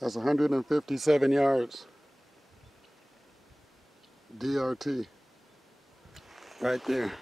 That's 157 yards. DRT. Right there.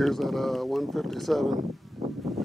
Here's that uh, 157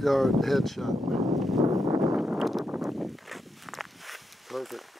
yard headshot. Perfect.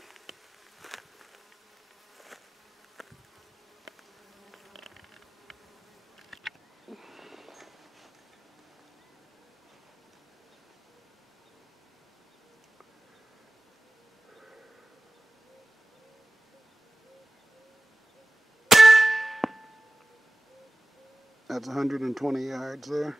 That's 120 yards there.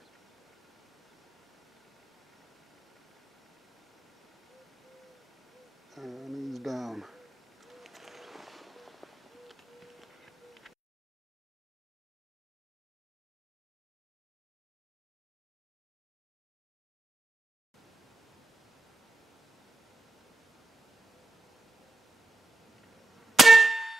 And he's down.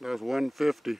That's 150.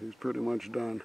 He's pretty much done.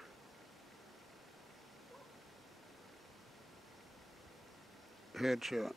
Headshot.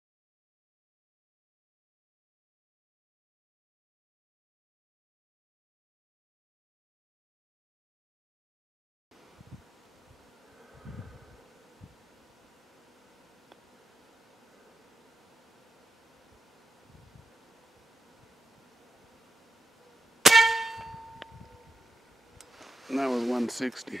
And that was 160.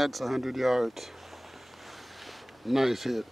That's 100 yards. Nice hit.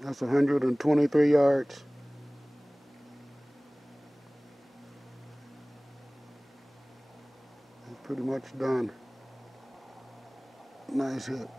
That's 123 yards. Pretty much done. Nice hit.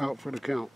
out for the count.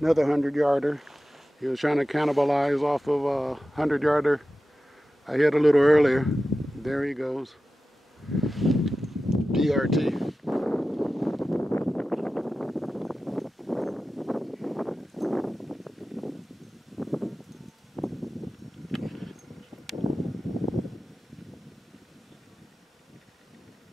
Another 100 yarder. He was trying to cannibalize off of a 100 yarder I hit a little earlier. There he goes. DRT.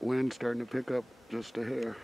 Wind starting to pick up just a hair.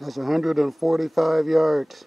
That's 145 yards.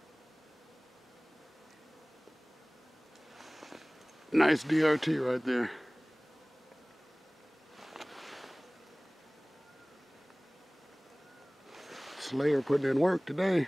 Nice DRT right there. Slayer putting in work today.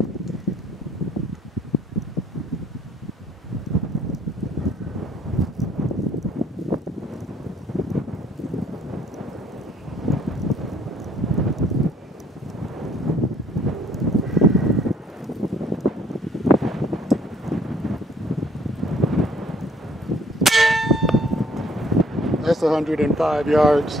105 yards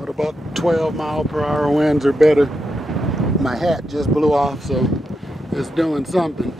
with about 12 mile per hour winds or better. My hat just blew off, so it's doing something.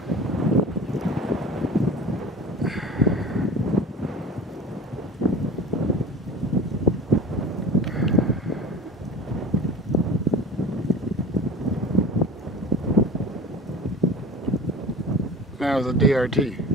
That was a DRT.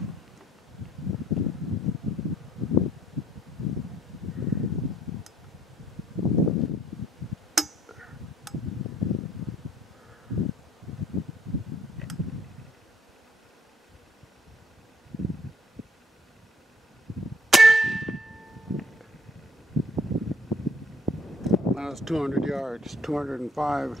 Was 200 yards, 205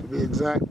to be exact.